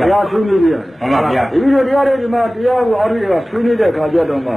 တရားဆွေးနွေးပြရတယ်မှန်ပါဗျာဒီလိုတရားတွေဒီမှာတရားကိုအားထုတ်ရဆွေးနွေးတဲ့ခါကျတော့မှ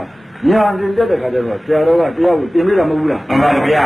ညာတင်တက်တဲ့ခါကျတော့ဆရာတော်ကတရားကိုတင်ပြတာမဟုတ်ဘူးလားမှန်ပါဗျာ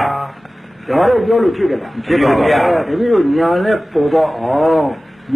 ဒါတော့ပြောလို့ဖြစ်ကြလားဖြစ်ပါဗျာတပည့်တို့ညာနဲ့ပေါ်တော့အောင်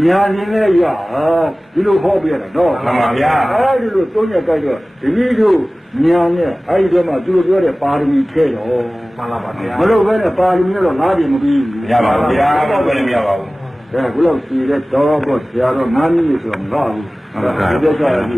ညာနေနဲ့ရအောင်ဒီလိုဟောပြရတာနော်မှန်ပါဗျာအဲဒီလိုသုံးရကြိုက်တော့တပည့်တို့ညာနဲ့အဲဒီတော့မှသူတို့ပြောတဲ့ပါရမီထဲတော့မှန်ပါပါဗျာမလို့ပဲနဲ့ပါရမီတော့ငါးပြမပြီးဘူးမရပါဘူးဗျာဘယ်နဲ့မရပါဘူး အဲခုလောက်စီတဲ့တော့ပေါ့ဆရာတော်ငါးမိနစ်ဆိုတော့မဟုတ်ဘူးဟုတ်ပါဘူးပြောကြရပြီ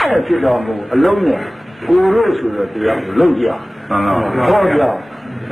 အဲ့ဖြစ်တော့မို့အလုံးနဲ့ကိုရို့ဆိုတော့တရားကိုလုံးကြမှန်ပါဗျာဟောကြ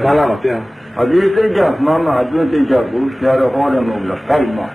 မှန်ပါပါဗျာအဒီစိတ်ကြမှန်မှအတွင်းစိတ်ကြကိုဆရာတော်ဟောတယ်မဟုတ်လားကိုက်မှာ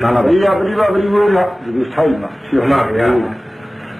မှန်ပါပပါရိယာပရိပါပရိဝေလာဒီလိုဆိုင်မှာရှိမှန်ပါဗျာ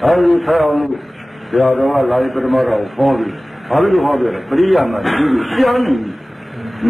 အဲဒီဆိုင်အောင်လို့ ဆရာတော်ကလာပြီးပထမတော့ဟောပြီးဘာလို့ဟောပြလဲပရိယာမှာဒီလိုရှင်းနေ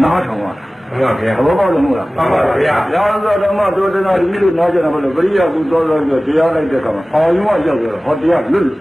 နားထောင်ရမှန်ပါဗျာသဘောပေါက်လို့မဟုတ်လားမှန်ပါဗျာညာသောဓမ္မသောတနာဒီလိုနားကြတာဘလို့ပရိယာကူတော်တော်ပြောတရားလိုက်တဲ့အခါမှာအာယုံကရောက်ကြတော့ဟောတရားလွတ်လွတ်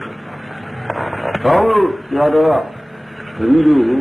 ဒါလို့ဆရာတော်ကဒီလိုကို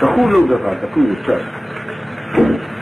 တစ်ခုလုပ်တဲ့အခါတစ်ခုကိုချက်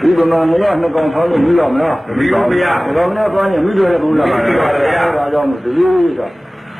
ဒီကမှာမရနှစ်ကောင်ဆောင်းလို့မိတော့မလားမပြီးပါဗျာဒါကမနဲ့သွားရင်မိတော့ရဘူးလားမိပါပါဗျာဒါကြောင့်မို့ဒီလိုက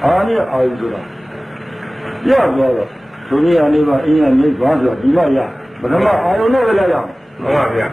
အာနိအာယုဆိုတာ ရသွားတော့သူကြီးအနေပါအင်းရနေသွားဆိုတော့ဒီမှရပထမအာယုံနဲ့ပဲလိုက်ရအောင်မှန်ပါဗျာ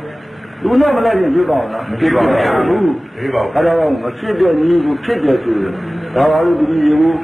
လူနဲ့မလိုက်ရင်ဖြစ်ပါအောင်လားမဖြစ်ပါဘူးဗျာဘူးဒီပါဘူးအဲဒါကမဖြစ်တဲ့နည်းကိုဖြစ်တယ်ဆိုရင်ဒါပါလို့ဒီလိုမျိုး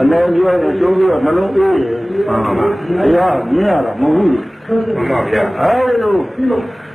အနေပြောရင်ကျိုးပြီးတော့နှလုံးအေးရယ်မှန်ပါပါတရားမြင်ရတာမဟုတ်ဘူးမှန်ပါဗျာအဲလို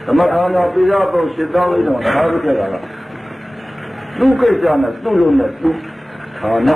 ဓမ္မအာနာပိယပုတ်ရှင်းတောင်းလိုက်တော့ဒါလို့ပြတာကသူကိစ္စနဲ့သူ့လိုနဲ့သူဌာန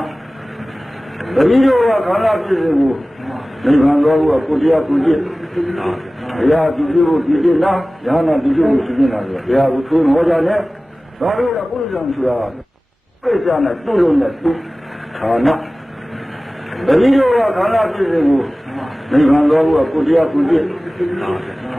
တတိယကခန္ဓာပြည့်စုံကိုနိဗ္ဗာန်တော်ကကိုတရားကိုကြည့်ဘုရားဒီလိုဒီဒီနာယဟနာဒီလိုရှိနေတာဆိုဘုရားကိုထိုးဟောကြနဲ့ဒါလို့ကပုရိသံဆိုတာကိစ္စနဲ့သူ့လိုနဲ့သူဌာနတတိယကခန္ဓာပြည့်စုံကိုနိဗ္ဗာန်တော်ကကိုတရားကိုကြည့်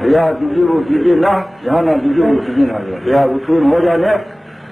ဘုရားဒီလိုဒီဒီနာယဟနာဒီလိုရှိနေတာဆိုဘုရားကိုထိုးဟောကြနဲ့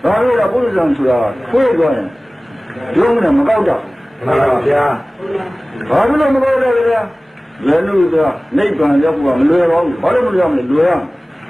ဒါလို့ကပုရိသံဆိုတာထွေးသွားရင်ရုံးနဲ့မကောက်တော့ မှန်ပါဗျာဘာလို့လဲမကောက်လဲဗျာဘယ်လိုသာနိဗ္ဗာန်ရောက်ဖို့ကမလွယ်ပါဘူးဘာလို့မလွယ်မလဲလွယ်ရ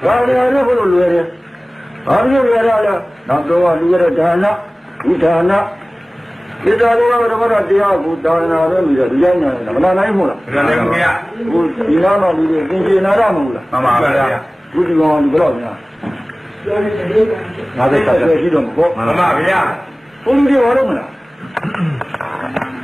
ဘာလို့လဲဘယ်လိုလွယ်လဲဘာလို့လွယ်ရလဲနောက်တော့လူရတဲ့ဒါနဝိဒါနဒီတော်လေးကဓမ္မတရားကိုဒါနာရဲပြီးတော့ဒီတိုင်းညာနေတာမနာနိုင်ဘူးလားမှန်ပါဗျာဟိုဒီနာမလူတွေသင်္ကေနာရမဟုတ်လားမှန်ပါဗျာဘုရားကောင်ဒီဘယ်တော့များငါသက်သက်ရှိတော့မဟုတ်မှန်ပါဗျာဘုန်းကြီးတွေဘာလို့မလား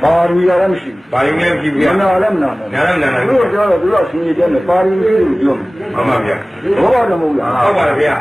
ပါရမီရမရှိဘူးဘာလို့လဲကြည့်မဗျာနာလည်းမနာဘူးနားလည်းမနာဘူးသူတို့ပြောတော့သူတို့ဆင်းရဲတယ်နဲ့ပါရမီလို့ပြောမှန်ပါဗျာဘောပါလည်းမဟုတ်လားဟုတ်ပါဗျာ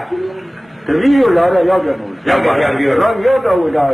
တတိယလာတော့ရောက်တယ်မဟုတ်ရောက်ပါဗျာတပည့်တော်တော့ရောက်တော့ဒါ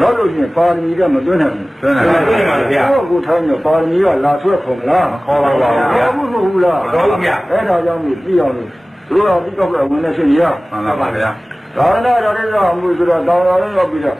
ရောက်လို့ရှိရင်ပါရမီကမသွင်းနိုင်ဘူးသွင်းနိုင်ပါဘူးဗျာဟောကိုထိုင်းတော့ပါရမီကလာထွက်ခုံလားခေါ်ပါပါဗျာဘူးမဟုတ်ဘူးလားမတော်ဘူးဗျာအဲ့ဒါကြောင့်မို့ပြအောင်လို့သူတို့ကဒီတော့ကဝင်နေရှင်ရမှန်ပါဗျာဒါနတော်တဲ့တော့မှုဆိုတော့တောင်းတော်လေးရောက်ပြီးတော့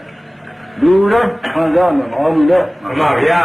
လူလည်းခံစားမှာမအောင်ဘူးလေမှန်ပါဗျာ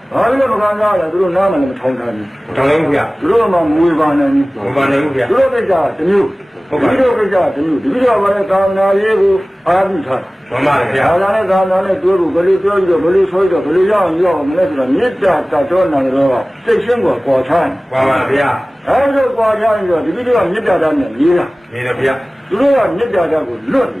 ဘာလို့မခံစားရလဲသူတို့နားမလည်းမထောင်ထားဘူးတော်လုံးဗျာသူတို့မှမွေပါနိုင်ဘူးဘုံပါနေဘူးဗျာသူတို့ကိစ္စကတစ်မျိုးဟုတ်ပါဒီလိုကိစ္စကတစ်မျိုးဒီလိုကလည်းသာမဏေရေးကိုအားပြုထားမှန်ပါဗျာဒါကလည်းသာမဏေနဲ့တွေ့ဖို့ဘယ်လိုပြောပြီးတော့ဘယ်လိုဆိုပြီးတော့ဘယ်လိုရအောင်ရအောင်မလဲဆိုတော့မေတ္တာတတ်တော်နိုင်တော့စိတ်ရှင်းကိုပေါ်ချမ်းပါပါဗျာအဲလိုပေါ်ချမ်းပြီးတော့ဒီလိုကမေတ္တာတတ်နဲ့ရေးတာနေတယ်ဗျာသူတို့ကမေတ္တာတတ်ကိုလွတ်နေ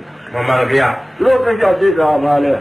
မှန်ပါဗျာသူတို့ကိစ္စသိတာပါလေ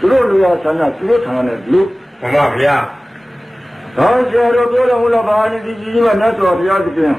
သူတို့လူရဆန္ဒသူတို့ထံနဲ့လူမှန်ပါဗျာဒါဆရာတော်ပြောတယ်ဟုတ်လားဘာနိတိကြီးကြီးကနတ်တော်ဘုရားသခင်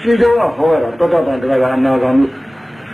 ရှိကြောင်းကဟောရတာတောတတန်တရားကအနာဂါမိ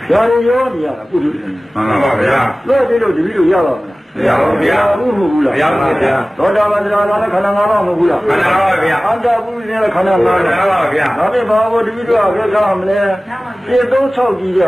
ဆရာတော်ရောနေရတာပုထုရှင်မှန်ပါဗျာလို့ဒီလိုတပည့်လို့ရပါမလားမရပါဘူးဗျာဘူးမဟုတ်ဘူးလားမရပါဘူးဗျာသောတာပန်တရားကလည်းခန္ဓာ၅ပါးမဟုတ်ဘူးလားခန္ဓာ၅ပါးဗျာအန္တပုရိသေခန္ဓာ၅မှပါးန်ပါဗျာဒါပေမဲ့ဘာလို့တပည့်တို့ကပြတ်သားမလဲပြေသုံး၆ကြီးက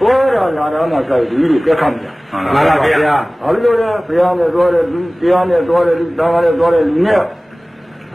သွားရလာတာမှစိုက်တပည့်တို့ပြတ်ခတ်မြာမှန်ပါဗျာဘာလို့လဲဘုရားနဲ့သွားတယ်လူတရားနဲ့သွားတယ်လူတာဃာနဲ့သွားတယ်လူနဲ့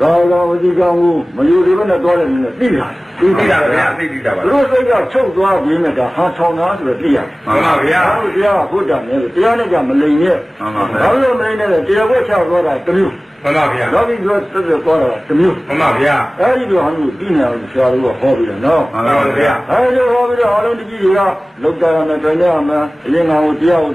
ဒါကဝစီကံကိုမယူသေးဘဲနဲ့သွားတယ်လူနဲ့သိတာသိတာဗျာသိတာပါသူတို့စိတ်ကချုပ်သွားပြီးမြတ်တာဟာထောင်တာဆိုတော့သိရမှန်ပါဗျာဘုရားကဘုဒ္ဓနဲ့တရားနဲ့ကမလိမ်နဲ့မှန်ပါဗျာဘာလို့မလိမ်နဲ့တရားဝက်ချသွားတာတမျိုးမှန်ပါဗျာနောက်ပြီးတော့သက်သက်သွားတာတမျိုးမှန်ပါဗျာအဲဒီလိုဟာမျိုးပြီးနေအောင်ဆရာတို့ကဟောပြီးတယ်နော်မှန်ပါဗျာအဲဒီလိုဟောပြီးတော့အားလုံးတကြီးတွေကလောက်တာနဲ့တွင်ရမှာအရင်ကဟိုတရားကို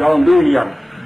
တောင်းပေးရ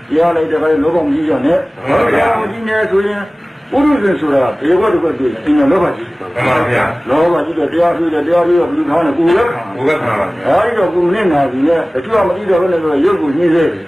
တရားလိုက်တဲ့ခါလောဘမကြီးရနဲ့ဘာလို့တရားမကြီးနေဆိုရင် ပုရုဇဉ်ဆိုတာဘေဘတ်တစ်ခွက်တွေ့ရင်အင်္ဂလောဘကြီးမှန်ပါဗျာလောဘကြီးတော့တရားတွေ့တယ်တရားတွေ့တော့ဘလူထားတယ်ကိုယ်လည်းခံဘုရားခံပါဗျာအဲဒီတော့ကိုမနစ်နာပြီလေတချို့ကမသိတော့ဘယ်နဲ့ဆိုရုပ်ကိုညှင်းစေတယ်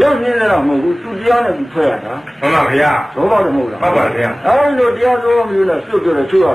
ရုပ်ညှင်းနေတာမဟုတ်ဘူးသူတရားနဲ့သူဖွဲ့ရတာမှန်ပါဗျာလောဘလည်းမဟုတ်လားဟုတ်ပါဗျာအဲဒီလိုတရားတော်မျိုးနဲ့စွတ်ကြတယ်ချို့က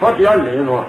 ဟောတရားလဲတော့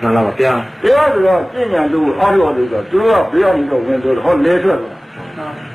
မှန်လားပါဗျာတရားဆိုတော့ပြညာလို့အားရလို့ဆိုသူတို့ကဘေးကနေတော့ဝင်တော့ဟောလဲထွက်သွား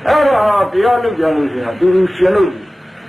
အဲ့ဒါတရားလုပ်ကြလို့ရှိရင်သူသူရှင်လို့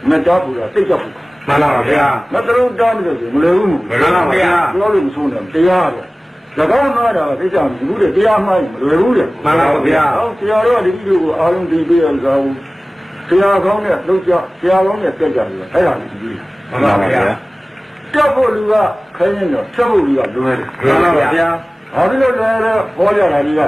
မတောက်ဘူးလားသိကြဘူး မှန်လားပါဗျာမတရုံတောင်းလို့ဆိုမလွယ်ဘူးမလွယ်ပါဗျာပြောလို့မဆုံးတယ်တရားတယ်၎င်းမှားတာသိကြဘူးတဲ့တရားမှားရင်မလွယ်ဘူးတဲ့မှန်လားပါဗျာဟောဆရာတော်ကဒီလိုကိုအားလုံးသိပေးရကြဘူးဆရာကောင်းနဲ့လုပ်ကြဆရာကောင်းနဲ့တက်ကြတယ်အဲ့ဒါကိုကြည့်မှန်ပါဗျာတက်ဖို့လူကခိုင်းရင်တော့တက်ဖို့လူကလွယ်တယ်မှန်လားပါဗျာဘာဖြစ်လို့လဲလဲဟောကြတာကြီးက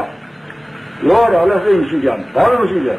လောတာလည်းစိတ်မရှိကြဘူးဘာလို့မရှိကြ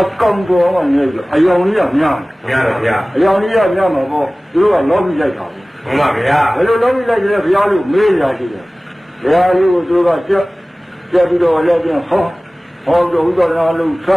အကောင်ပေါ်ကနေပြီးအယောင်ကြီးကများဗျာဗျာအယောင်ကြီးကများမှာပေါ့သူတို့ကလောပြီးလိုက်တာဘူးမှန်ပါဗျာဘယ်လိုလောပြီးလိုက်ကြလဲဘုရားလို့မေးရရှိတယ်ဘုရားလေးကိုသူတို့ကကြက်ကြက်ပြီးတော့လည်းပြန်ဟောဟောတော့ဥဒနာလုံးစ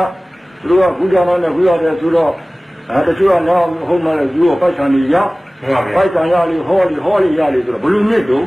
သူတို့ကဘုရားနာနဲ့ဘုရားတဲ့ဆိုတော့အဲတချို့ကတော့ဟုတ်မှလည်းသူတို့ပိုက်ဆံကြီးရမှန်ပါဗျာပိုက်ဆံရလေးဟောလေးဟောလေးရလေးဆိုတော့ဘယ်လိုမြစ်တော့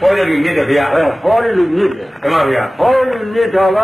ဟောရလူမြင့်တယ်ဗျာအဲဟောလေးလို့မြစ်တယ်မှန်ပါဗျာဟောလူမြစ်တာက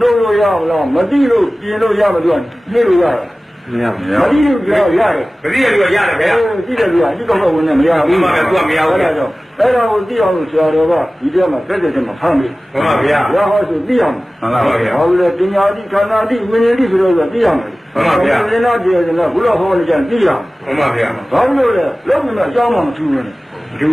လို့လို့ရမလားမတိလို့ပြင်လို့ရမလို့မြစ်လို့ရတာမရပါမတိလို့ပြောရတယ်ပရိယလူကရတယ်ဗျာအဲဒီတဲ့လူကအဒီတော့ဝင်နေမရဘူးမှန်ပါဗျာသူကမရဘူးအဲ့ဒါကြောင့်အဲ့ဒါကိုသိအောင်လို့ဆရာတော်ကဒီထဲမှာတက်တဲ့ထဲမှာဖမ်းပြီမှန်ပါဗျာဘုရားဟောဆိုသိအောင်မှန်ပါဗျာဟောလို့ပညာတိဌာနာတိဝိညာဉ်တိဆိုတော့သိအောင်မှန်ပါဗျာဝိညာဉ်တိဆိုတော့ဘုရားဟောနေကြသိအောင်မှန်ပါဗျာဘာလို့လဲလောက်ပြီးမှအကြောင်းမှမထူးဘူးနဲ့ဒူ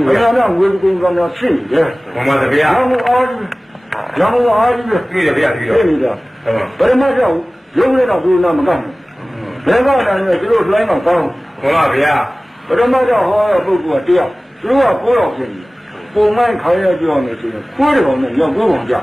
ဘုဗျာရားကဝေကုံကံတော်ဖြစ်နေတယ်မှန်ပါဗျာရမအားကြီး ရမအားကြီးပဲတွေ့တယ်ဗျာပြီးတော့ဖြစ်နေတာဟုတ်ပါပရမတ်ရောက်ရုပ်နဲ့တော့ဒုနာမကတ်ဘူးဘယ်ကတော့လည်းသူတို့လှိုင်းတော့ကောင်းမှန်ပါဗျာပရမတ်ရောက်ဟောတဲ့ပုဂ္ဂိုလ်ကတရားသူတို့ကကိုယ်တော်ဖြစ်နေပုံမှန်ခိုင်းရပြောမယ်ဆိုရင်ခွေးတော်နဲ့ရောက်ကိုယ်ပုံကြ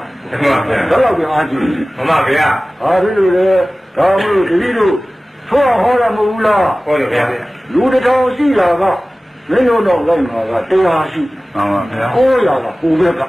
မှန်ပါဗျာဒါတော့ပြန်အားကြီးမှန်ပါဗျာအားဒီလိုလေဒါမှမဟုတ်တတိတို့သောဟောရမဟုတ်ဘူးလားဟောတယ်ဗျာလူတစ်ထောင်ရှိလာကမင်းတို့တော့လိုက်မှာကတရားရှိမှန်ပါဗျာကိုယ်ရတာကိုယ်ဘက်က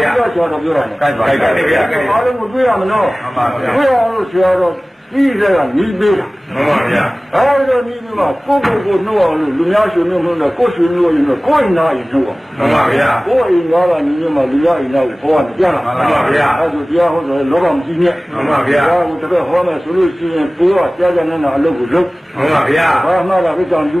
တော့ကျော်တော့ပြောရတယ်ကြိုက်ပါကြိုက်ပါတယ်ဗျာအားလုံးကိုတွေ့ရမလို့မှန်ပါဗျာတွေ့ရလို့ဆရာတော်ပြီးတဲ့ကညီးပေးတာမှန်ပါဗျာအဲဒီတော့ညီးပြီးမှကိုယ့်ကိုယ်ကိုနှုတ်အောင်လို့လူများရှင်မျိုးနှုတ်တယ်ကိုယ်ရှင်မျိုးရင်တော့ကိုယ်နာရင်နှုတ်အောင်မှန်ပါဗျာကိုယ်အိမ်သားကညီးမျိုးမှလူများအိမ်သားကိုဟောရတယ်ကြားလားမှန်ပါဗျာအဲဒါတရားဟောဆိုလောကမကြီးနဲ့မှန်ပါဗျာဒါကိုတပည့်ဟောမယ်ဆိုလို့ရှိရင်ကိုယ်ကကြားကြနေတာအလုပ်ကိုလုပ်မှန်ပါဗျာဘာမှလာပြကြောင်ယူ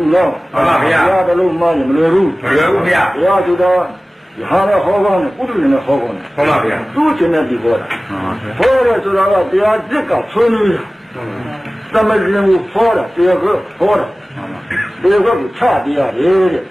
တော့မှန်ပါဗျာတရားတစ်လုံးမှရင်မလွယ်ဘူးမလွယ်ဘူးဗျာတရားဆိုတာ ဟာရဟောကောင်းတယ်ပုထုဇဉ်နဲ့ဟောကောင်းတယ်မှန်ပါဗျာသူ့ချင်းနဲ့ဒီဟောတာမှန်ပါဗျာဟောတယ်ဆိုတာကတရားจิตကဆွေးနွေးတာသမဂရင်ကိုဟောတာတရားကဟောတာတရားကိုချတရားလေတဲ့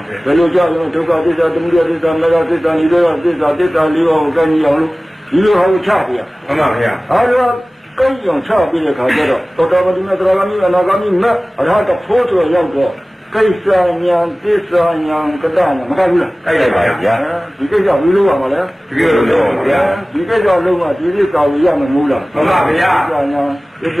ဘယ်လိုကြောက်လဲဒုက္ခသစ္စာသမုဒယသစ္စာမေဃသစ္စာနိရောဓသစ္စာသစ္စာလေးပါးကိုကံကြီးအောင်လို့ဒီလိုဟာကိုချတရားမှန်ပါဗျာအားလုံးကံကြီးအောင်ချပြီးတဲ့ခါကျတော့သောတာပတိမေသရဂမိအနာဂမိမအရဟတဖို့ဆိုရောက်တော့ ကိစ္စညာသစ္စာညာကတ္တညာမကဘူးလားကြိုက်တယ်ဗျာဒီကိစ္စဘယ်လိုရမှာလဲဒီလိုလို့ဗျာဒီကိစ္စလုံးဝဒီလိုကာဝေရမှာမဟုတ်လားမှန်ပါဗျာကိစ္စညာကိစ္စ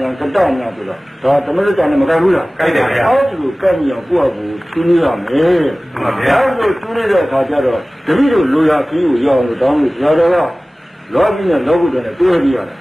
ညာကတ္တညာဆိုတာဒါသမဏေတန်နဲ့မကဘူးလားကြိုက်တယ်ဗျာအဲ့ဒီလိုကံညာကိုယ့်အကူသူးနေရမယ်မှန်ပါဗျာအဲ့လိုသူးနေတဲ့အခါကျတော့တတိတို့လိုရာခီးကိုရောက်လို့တောင်းလို့ဆရာတော်ကလောကီနဲ့လောကုတ္တနဲ့တွဲပြီးရတယ်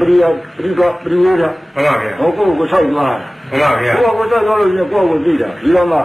ပရိယပရိကပရိဝေဒမှန်ပါဗျာဟောကိုယ်ကိုဆိုင်သွားတာမှန်ပါဗျာကိုယ့်ကိုဆိုင်သွားလို့ရှင်ကိုယ့်ကိုသိတာဒီတော့မှ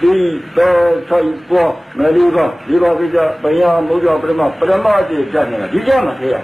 ဒီတော့ဆိုင်ပေါ်မလီကဒီပါကိစ္စဘယမုဒ္ဒပရမပရမအတိကြနေတာဒီကြမှာသေးရဟဲ့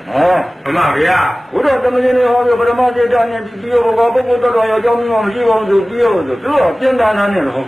မှန်ပါဗျာဘုရားသမဏေဟောပြောပရမစေတနဲ့ပြီးရောဘောပုဂ္ဂိုလ်တော်တော်ရောအကြောင်းမျိုးမရှိပါဘူးဆိုပြီးရောဆိုသူကပြင်တာနာနဲ့ဟော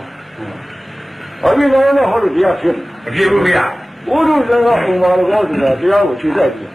အဘိဓမ္မာနဲ့ဟောလို့တရားဖြစ်အပြည့်ဘူးဗျာဘုရုဇင်ကပုံပါလို့ကောဆိုတာတရားကိုခြေဆိုင်ပြီး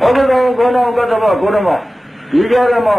ဟောကတော့ခေါင်းတော်ကတ္တဗဂေါရမဒီကြရမှာ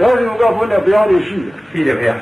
ရောစုကဖွင့်တဲ့ဘုရားတွေရှိတယ်ရှိတယ်ဗျာ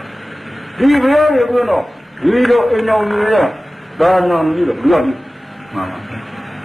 ဒီဘုရားတွေကွန်းတော့ဒီလိုအိမ်တော်ကြီးရဒါနာမကြီးတော့ဘုရားကြီးမှန်ပါ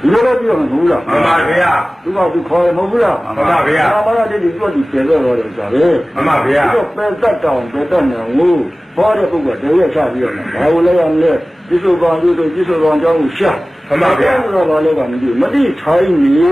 ဒီလိုလည်းပြောမှာမဟုတ်လားမှန်ပါဗျာသူကသူခေါ်ရမဟုတ်ဘူးလားမှန်ပါဗျာအာမရတိဒီတော့ဒီကျေတော့တယ်ဆိုတာပဲမှန်ပါဗျာဒီတော့ပဲတတ်တောင်ပဲတတ်နေကိုဟောတဲ့ပုဂ္ဂိုလ်တည်းရချပြီးတော့ဘာလို့လဲရမလဲဒီစုကောင်ယူတို့ဒီစုကောင်အကြောင်းကိုရှာမှန်ပါဗျာဆိုတော့ဘာလဲကမသိဘူးမတိထိုင်းနေ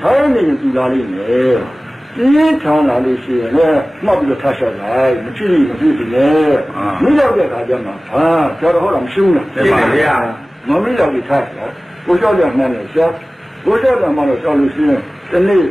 ထိုင်းနေသူလာလိမ့်မယ်ပြင်းထန်လာလို့ရှိရင်လည်းမှတ်ပြီးတော့ထားရှာလိုက်မဖြစ်ဘူးမဖြစ်ဘူးလေမိရောက်တဲ့ခါကျမှဟာကျော်တော့ဟောတာမရှိဘူးလားရှိတယ်ဗျာမမီးရောက်ပြီးထားရှာကိုလျှောက်ရမှန်းတယ်ရှာကိုလျှောက်ရမှန်းတော့ကြောက်လို့ရှိရင်ဒီနေ့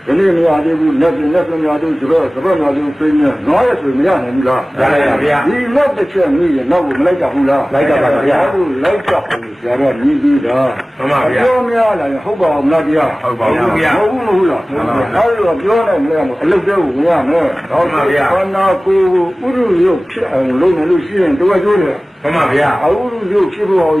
ဒီနေ့မရသေးဘူးလက်ပြင်လက်ပြင်များတို့ဒီဘက်ဒီဘက်များတို့ပြင်နေနွားရဆိုမရနိုင်ဘူးလားရပါဗျာဒီလက်တစ်ချက်မိရင်နောက်ကိုမလိုက်ကြဘူးလားလိုက်ကြပါဗျာအဲ့လိုလိုက်ကြဘူးဆရာတော်မြည်ပြီးတာမှန်ပါဗျာပြောမရလာရင်ဟုတ်ပါအောင်လားတရားဟုတ်ပါဘူးဗျာမဟုတ်ဘူးမဟုတ်လားမှန်ပါဗျာအဲ့လိုပြောနိုင်မလဲအလုပ်တဲ့ကိုဝင်ရမယ်တော့မှန်ပါဗျာခန္ဓာကိုယ်ကိုဥရုရုပ်ဖြစ်အောင်လုပ်နေလို့ရှိရင်တော့ကျိုးတယ်မှန်ပါဗျာအဥရုရုပ်ဖြစ်ဖို့အောင်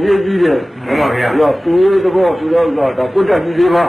ရေးကြည့်တယ်မှန်ပါဗျာဒါသူရဲ့သဘောဆိုတော့ဒါကုတ္တကြီးလေးပါ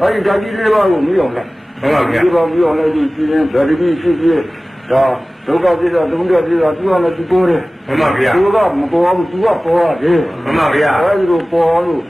အဲဒီဓာတ်ကြီးလေးပါကိုမပြောင်းလိုက်မှန်ပါဗျာဒီပါမပြောင်းလိုက်ဒီကြည့်ရင်ဗာတိရှိဖြစ်ဒါဒုက္ခပြတာဒုက္ခပြတာသူကလည်းသူပေါ်တယ်မှန်ပါဗျာသူကမပေါ်ဘူးသူကပေါ်ရတယ်မှန်ပါဗျာအဲဒီလိုပေါ်လို့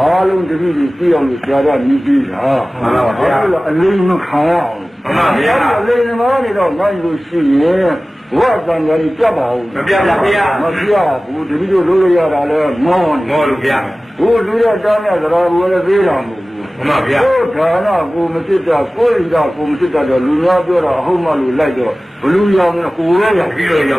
အားလုံးတတိကြီးပြအောင်လို့ကြားရမြည်ပြီးတာမှန်ပါဗျာအဲ့ဒါအလေးမခံရအောင်မှန်ပါဗျာအလေးမနေတော့နိုင်လို့ရှိရင်ဘဝတန်ကြာကြီးပြတ်ပါဦးမပြတ်ပါဗျာမပြတ်ဘူးတတိတို့လုပ်လို့ရတာလဲမောင်းနေမောလို့ဗျာဘိုးလူရတားမြတ်သရာဘိုးလည်းသေးတာမဟုတ်ဘူး မှန်ပါဗျာကိုယ်ဒါနကိုမစစ်တာကိုယ်ဣဒကိုမစစ်တာတော့လူများပြောတာအဟုတ်မှလို့လိုက်တော့ဘလူရောင်နဲ့ကိုယ်ရဲရောင်ပြီးတော့ရော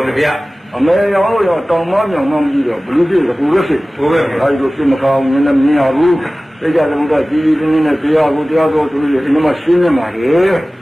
င်ဗျာအမေရောင်လို့ရောတောင်မမြောင်မကြည့်တော့ဘလူဖြစ်ကိုယ်ရဲဖြစ်ဘိုးပဲဗျာအဲဒီလိုဖြစ်မကောင်းရင်လည်းမြင်ရဘူးသိကြတယ်ဘုရားကြီးကြီးတင်းတင်းနဲ့တရားကိုတရားတော်သူတွေအင်းမရှင်းနေမှာလေ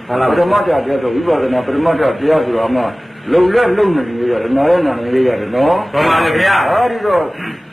ပရမတ္တတရားဆိုဝိပဿနာပရမတ္တတရားဆိုတာမှလုံလက်လုံနေနေရတယ်နားရနာနေရတယ်နော်မှန်ပါဗျာအဲဒီတော့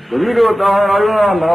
တတိတို့တာယာရုံးမှာ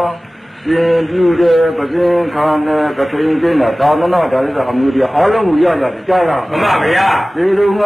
ရှင်ပြုတဲ့ပဇင်ခံတဲ့ကထိန်ကျင်းတာသာသနာဒါရကအမှုတရားအလုံးကိုရရတယ်ကြားရမှန်ပါဗျာဒီလိုက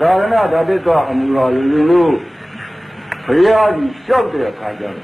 သာသနာဓာတိကအမှုတော်ယူလို့ဘုရားကြီးလျှောက်တဲ့အခါကျတော့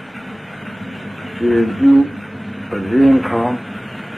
ရှင်ပြုပဇင်ခံ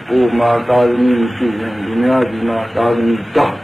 ဘုမာသာသမီရှိရင်ဒီများဒီမှာသာသမီတောင်း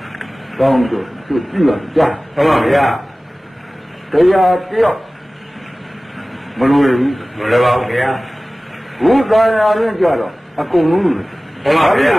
တောင်းတော့သူပြုရကြားမှန်ပါဗျာတရားတယောက်မလိုရဘူးမလွယ်ပါဘူးဗျာ ဘုသာယာရင်းကြတော့အကုန်လုံးလို့မှန်ပါဗျာ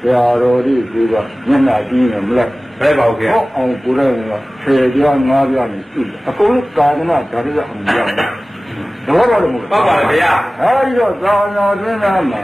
ဆရာတော်ဒီကမျက်နှာကြီးနဲ့မလက်ဘယ်ပါဘူးဗျာဟောအောင်ကိုယ်တိုင်ကဆယ်ပြားငါးပြားနဲ့ရှိတယ်အကုန်လုံးသာသနာဓာတ်ရအောင်ရအောင်တော့တော့မဟုတ်မှန်ပါဗျာအဲဒီတော့သာသနာတွင်သားမှာ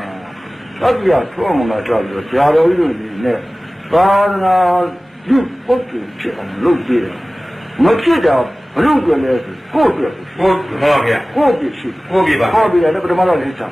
သတိရထုံးမှာကြောက်ပြီးဆရာတော်ကြီးတို့ဒီနဲ့သာသနာပြုပုဂ္ဂိုလ်ဖြစ်အောင်လုပ်ကြည့်တယ်မဖြစ်တာ ဘလို့ကြလဲဆိုကိုယ့်အတွက်ဘိုးမှန်ပါဗျာကိုယ့်ပြရှိဘိုးပြပါဟောပြီးတယ်ပထမတော့လေးချ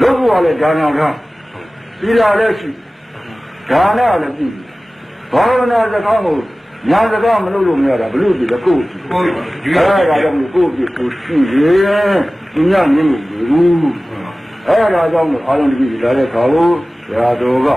လောကကလည်းဒါနာကသီလလည်းရှိဒါနလည်းပြုဘာဝနာစကားကိုညာစကားမလုပ်လို့မရတာဘလို့ဒီလည်းကိုယ်ကြည့်ဘိုးယူရအဲပါဒါဗျာကြောင့်ကိုယ်ကြည့်ကိုရှိရင်သူညမြင်လို့ဘူးအဲဒါကြောင့်အားလုံးတတိလာတဲ့ခါကိုရာတော်က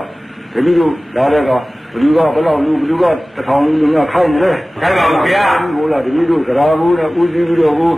တတိတို့လာတဲ့က ဘလူကဘလောက်လူဘလူကတထောင်လူများခိုင်းတယ်ခိုင်းပါဘူးဗျာဘုရားတတိတို့ကရာဘူးနဲ့ဦးစီးပြီးတော့ဘူး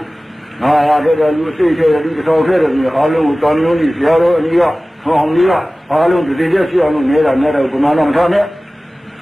ငါရတဲ့တဲ့လူအစိတ်ထဲလူတစ်ထောင်ထဲတဲ့လူအားလုံးကိုတာမျိုးကြီးဆရာတော်အကြီးကဆောင်းကြီးကအားလုံးဒီတည်းဖြစ်အောင်လို့နေတာနဲ့တော့ကမနာမထားနဲ့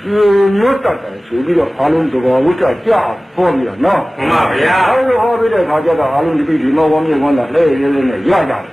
ဒီမျိုးတတ်တယ်ဆိုပြီးတော့အားလုံးသဘောဝတ္တကြာဟောပြီးတော့နော်မှန်ပါဗျာအားလုံးဟောပြီးတဲ့ခါကျတော့အားလုံးဒီဒီမောဝမ်းမြေဝမ်းလာလဲရဲရဲနဲ့ရကြတယ်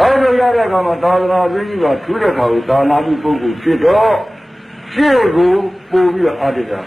အဲလိုရတဲ့အခါမှာသာသနာ့ပြည်ကြီးကထူးတဲ့ခါကိုသာနာပြုပုဂ္ဂိုလ်ဖြစ်တော့ ရှေ့ကိုပို့ပြီးတော့အားတတာ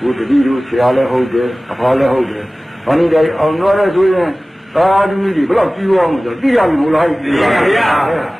ဘုဒ္ဓတိတို့ဆရာလည်းဟုတ်တယ်အဖာလည်းဟုတ်တယ်ဘာလို့လဲအောင်တော့လဲဆိုရင်သာသမီတွေဘယ်တော့ကြီးအောင်ဆိုတော့သိရပြီမို့လားသိရပါဗျာ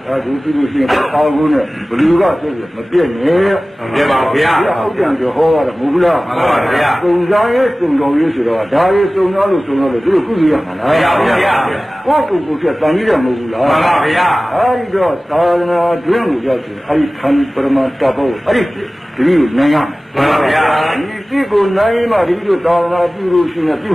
အဲဒီသူတို့ရှင်အာဟုနဲ့ဘလူကဆိုရမပြည့်နဲ့ပြပါဗျာဒီဟုတ်တယ်ကြောဟောရတယ်မဟုတ်ဘူးလားမှန်ပါဗျာစုံစမ်းရေးစုံတော်ရေးဆိုတော့ဒါရေးစုံစမ်းလို့စုံတော့လို့သူတို့ကုသိုလ်ရမှာလားဗျာဗျာကိုယ့်ကိုယ်ကိုယ်ချက်တန်ကြီးတယ်မဟုတ်ဘူးလားမှန်ပါဗျာအဲဒီတော့သာသနာတွင်းကိုရောက်တယ်အဲဒီခန္ဓာပရမတ္တဘုအဲဒီ ဒီကိုနိုင်ရမယ်မှန်ပါဗျာဒီစိတ်ကိုနိုင်မှဒီလိုသာသနာပြုလို့ရှိရင်ပြု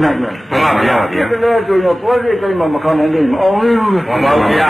နိုင်မယ်မှန်ပါဗျာဒီကလေးဆိုရင်ကိုယ်စိတ်တိုင်းမှာမခံနိုင်ဘူးမအောင်ဘူးမှန်ပါဗျာ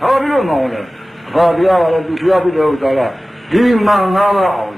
ဟောပြီးတော့မအောင်လေဘာပြရလဲသူပြရဖြစ်တဲ့ဥစ္စာကဒီမှငါးပါးအောင်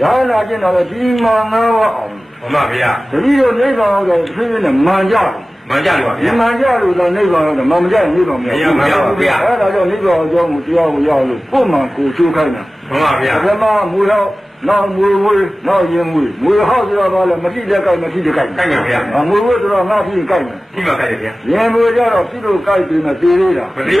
ဒါလာကျင်တော့ဒီမှငါးပါးအောင်မှန်ပါဗျာတတိယနိဗ္ဗာန်ဟုတ်တယ်ဖြည်းဖြည်းနဲ့မှန်ကြတယ်မှန်ကြတယ်ပါဒီဗျာမှန်ကြလို့တော့နိဗ္ဗာန်ဟုတ်တယ်မှန်မကြရင်နိဗ္ဗာန်မရဘူးမရဘူးဗျာအဲဒါကြောင့်နိဗ္ဗာန်အကြောင်းကိုတရားကိုရအောင်လို့ကိုယ်မှန်ကိုယ်ချိုးခိုင်းတာမှန်ပါဗျာပထမမူတော့ နောက်မူဝေးနောက်ရင်ဝေးမူဟောက်ဆိုတော့လည်းမတိတဲ့ကိုက်မတိတဲ့ကိုက်ကိုက်ပါဗျာအမူဝေးဆိုတော့ငါတိကိုက်မယ်ဒီမှာကြတယ်ဗျာရင်မူကြတော့ပြလို့ကိုက်ပြီးမှသေးသေးတာမသေး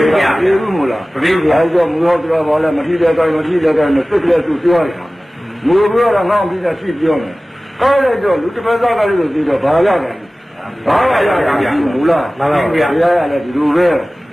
ဘူးဗျာသေးဘူးမို့လားမသေးဘူးဗျာအဲကြောင့်မူဟောက်ဆိုတော့လည်းမတိတဲ့ကိုက်မတိတဲ့ကိုက်နဲ့စိတ်ကလေးသူပြောရတာမူဝေးကတော့ငါ့ပြီးတာရှိပြောမယ်ကောက်လိုက်တော့လူတစ်ပတ်သားကလေးကိုပြီးတော့ဘာရတာဘာရတာမူလားမှန်ပါဗျာတရားရလဲဒီလိုပဲ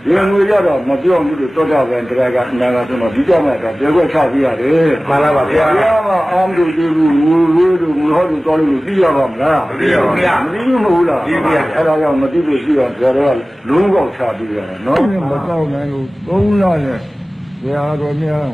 ဒီငွေရတော့မပြောဘူးလို့သောတာပန်တရားကအနာဂတ်ဆိုမှဒီကြမှာကပြေခွက်ချပြရတယ်မှန်ပါပါဗျာဘုရားမှာအာမတို့ဒီလူငွေဝေးတို့ငွေဟောတို့တော်လို့သိရပါမလားမသိပါဘူးဗျာမသိဘူးမဟုတ်လားသိပါဗျာအဲ့ဒါကြောင့်မသိလို့ရှိတော့ဆရာတော်ကလုံးပေါက်ချပြရတယ်နော်မကောက်နိုင်လို့သုံးလနဲ့ဆရာတော်များ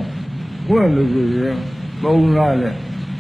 ဘွဲ့လို့ဆိုရင်သုံးလားနဲ့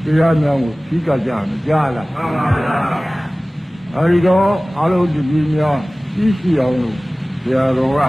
တရားများကိုသိကကြမကြားလားမှန်ပါဗျာအဲဒီတော့အလုံးတကြီးများသိရှိအောင်လို့ ဆရာတော်က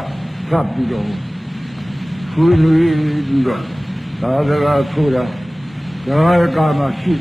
သတ်ပြီးတော့ဆွေးနွေးပြီးတော့သာသနာဆိုတာဒါရကမရှိ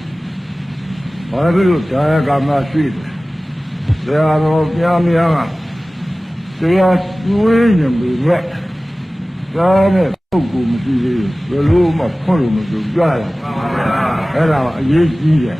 ဘာဖြစ်လို့ဒါရကမရှိလဲဆရာတော်ပြားများကတရားကျွေးရင်ပြီးမဲ့ဒါနဲ့ပုဂ္ဂိုလ်မရှိသေးဘူးဘယ်လိုမှဖွင့်လို့မကြကြရဘူးမှန်ပါဗျာအဲ့ဒါအရေးကြီးတယ်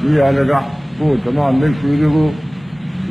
ဒီဟာလည်းကကိုယ်ဓမ္မမိတ်ဆွေတွေကို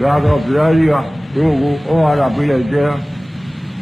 ရာတော်ဘုရားကြီးက တို့ကိုဩဝါဒပေးလိုက်တယ်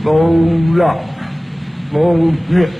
သုံးလသုံးနှစ်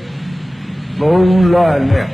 သုံးလနဲ့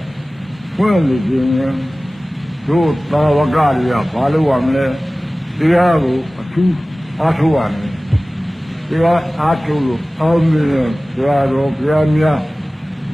ဖွင့်လို့ခြင်းရင်တို့သာဝကတွေကဘာလို့ရမလဲတရားကိုအထူးအားထုတ်ရမယ်တရားအားထုတ်လို့အောင်မြင်ရင်ဘုရားတော်ဘုရားများ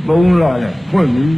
သုံးလနဲ့ဖွင့်ပြီ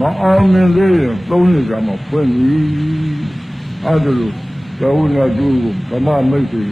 မအောင်မြင်သေးရင်သုံးနှစ်ကမှဖွင့်ပြီအဲ့ဒါလို့ ကျောင်းနဲ့တူကိုဓမ္မမိတ်ဆွေ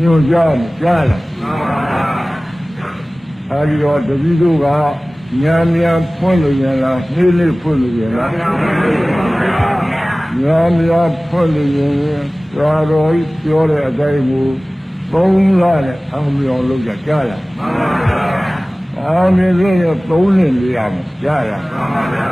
ညွှန်ကြားနေကြားလာမှန်ပါဗျာအဲ့ဒီတော့တပည့်တို့ကညာညာဖွင့်လို့ရင်လားနှေးလေးဖွင့်လို့ရင်လားညာညာဖွင့်လို့ရင်သာတော်ကြီးပြောတဲ့အတိုင်းကိုသုံးလနဲ့အောင်မြင်အောင်လုပ်ကြကြားလာမှန်ပါဗျာအောင်မြင်သေးရင်သုံးနှစ်လေးရမယ်ကြားလာမှန်ပါဗျာ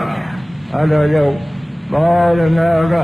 အဲ့ဒါကြောင့်ပါရဏက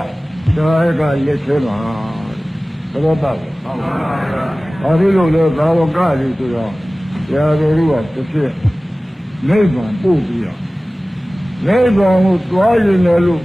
ဒါရကလက်ထဲမှာသဘောပေါက်တယ်မှန်ပါဗျာ။ဘာဖြစ်လို့လဲသာဝကကြီးဆိုတော့ရာဇဝကတစ်ဖြစ်နိဗ္ဗာန်ပို့ပြီးတော့နိဗ္ဗာန်ကိုတွားရင်လည်းလို့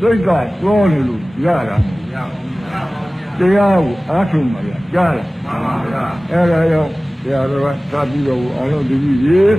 စိတ်ကတွားနေလို့ရတာမဟုတ်ရပါဗျာဘူးတရားကိုအားထုတ်မှရကြားတယ်မှန်ပါဗျာအဲ့ဒါကြောင့်ဆရာတော်ကသာပြီးတော့အလုံးတကြီးကြီး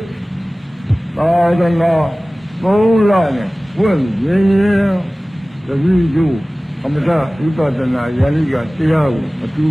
သာသနာသုံးလနဲ့ဝင့်ရင်း ရင်တကြီးကျိုးအမတဥပဒနာယန္တိကတရားကိုအတူ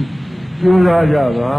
ကျိုးစားကြပါ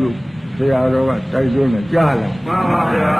လို့ဆရာတော်ကတိုက်တွန်းနေကြားလာမှန်ပါဗျာ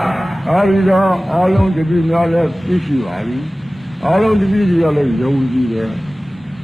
အဲဒီတော့အလုံးတကြီးများလည်းသိရှိပါပြီအလုံးတကြီးတွေကလည်းယုံကြည်တယ်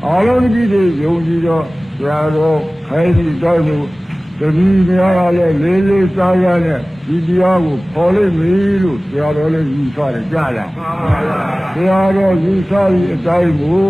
အလုံးတကြီးတွေယုံကြည်တော့ဆရာတော်ခိုင်းပြီးတော့ လို့တကြီးများကလည်းလေးလေးစားရတဲ့ဒီတရားကိုပေါ်လိမ့်မည်လို့ဆရာတော်လည်းယူဆတယ်ကြားလာမှန်ပါဗျာဆရာတော်ယူဆပြီးအတိုင်းကို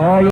အလုံး